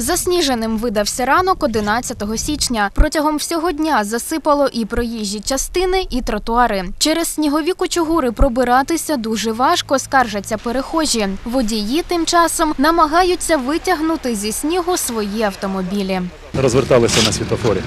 Засніженим видався ранок 11 січня. Протягом всього дня засипало і проїжджі частини, і тротуари. Через снігові кучугури пробиратися дуже важко, скаржаться перехожі. Водії тим часом намагаються витягнути зі снігу свої автомобілі. розверталися на світофорі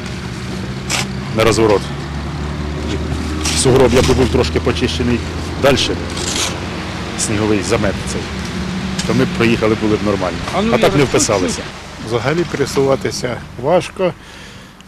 на розворот. Сугроб якби був трошки почищений далі, сніговий замет цей, то ми б проїхали були б нормально. А так не вписалися. Взагалі пересуватися важко.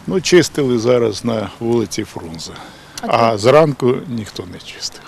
Ну, чистили зараз на вулиці Фрунзе. А зранку ніхто не чистив.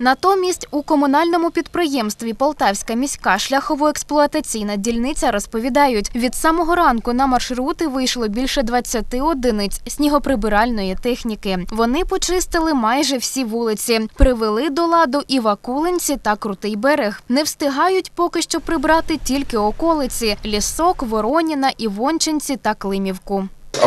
Натомість у комунальному підприємстві Полтавська міська шляхово-експлуатаційна дільниця розповідають, від самого ранку на маршрути вийшло більше 20 одиниць снігоприбиральної техніки. Вони почистили майже всі вулиці, привели до ладу і Вакулинці та Крутий берег. Не встигають поки що прибрати тільки околиці Лісок, Вороніна, Івончинці та Климівку. А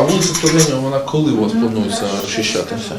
вулиця Тургенєва, вона коли у вас планується розчищатися?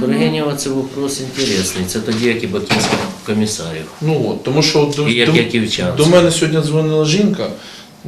Тургенєва це вопрос інтересний. Це тоді, як і Бакінських комісарів. Ну от, тому що до, І як до, Яківчанський. до мене сьогодні дзвонила жінка.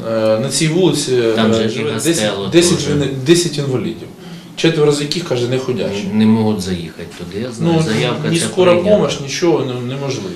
е, На цій вулиці Там е, же живе і 10, Гастелло 10, теж. вини- 10 інвалідів. Четверо з яких каже не ходячі. Не можуть заїхати туди. Я знаю, Ну, заявка ні ця скора прийнята. допомога, нічого не- неможливо.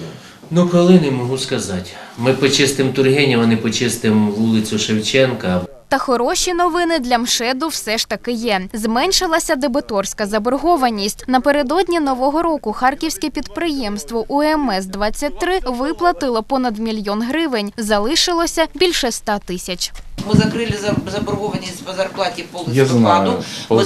Ну коли не можу сказати. Ми почистимо Тургенєва, не почистимо вулицю Шевченка. Та хороші новини для МШЕДу все ж таки є. Зменшилася дебиторська заборгованість. Напередодні нового року харківське підприємство УМС 23 виплатило понад мільйон гривень. Залишилося більше ста тисяч. Мы закрыли за- заборгованность по зарплате по Я знаю, листопаду. по Мы листопаду.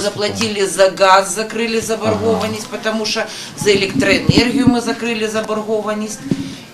заплатили за газ, закрыли заборгованность, потому что за электроэнергию мы закрыли заборгованность.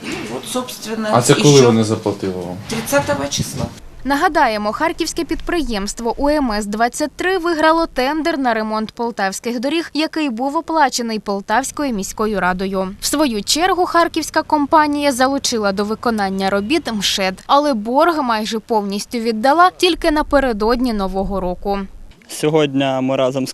И вот, собственно, А це коли еще вони заплатили вам? 30 числа. Нагадаємо, харківське підприємство УМС 23 виграло тендер на ремонт полтавських доріг, який був оплачений Полтавською міською радою. В свою чергу харківська компанія залучила до виконання робіт МШЕД, але борг майже повністю віддала тільки напередодні нового року. Сьогодні ми разом з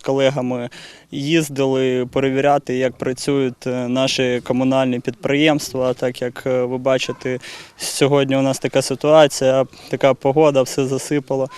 колегами їздили перевіряти, як працюють е, наші комунальні підприємства. Так як е, ви бачите, сьогодні у нас така ситуація, така погода, все засипало.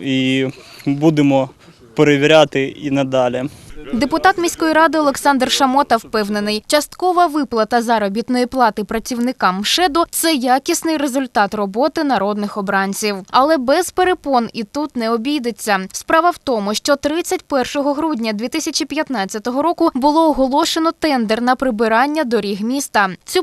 І будемо перевіряти і надалі. Депутат міської ради Олександр Шамота впевнений, часткова виплата заробітної плати працівникам МШЕДу – це якісний результат роботи народних обранців. Але без перепон і тут не обійдеться. Справа в тому, що 31 грудня 2015 року було оголошено тендер на прибирання доріг міста. Цю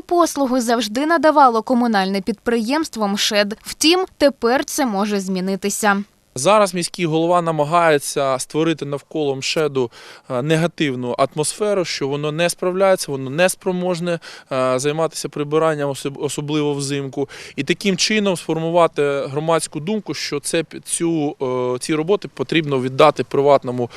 послугу завжди надавало комунальне підприємство МШЕД. Втім, тепер це може змінитися. Зараз міський голова намагається створити навколо МШЕДу е, негативну атмосферу, що воно не справляється, воно не спроможне е, займатися прибиранням, особливо взимку, і таким чином сформувати громадську думку, що це цю е, ці роботи потрібно віддати приватному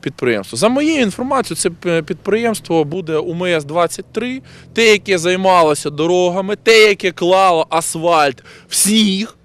підприємству. За моєю інформацією, це підприємство буде УМС 23 те, яке займалося дорогами, те, яке клало асфальт в сніг.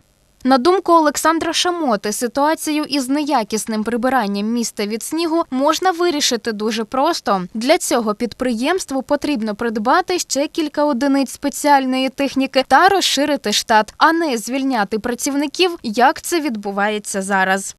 На думку Олександра Шамоти, ситуацію із неякісним прибиранням міста від снігу можна вирішити дуже просто. Для цього підприємству потрібно придбати ще кілька одиниць спеціальної техніки та розширити штат, а не звільняти працівників, як це відбувається зараз.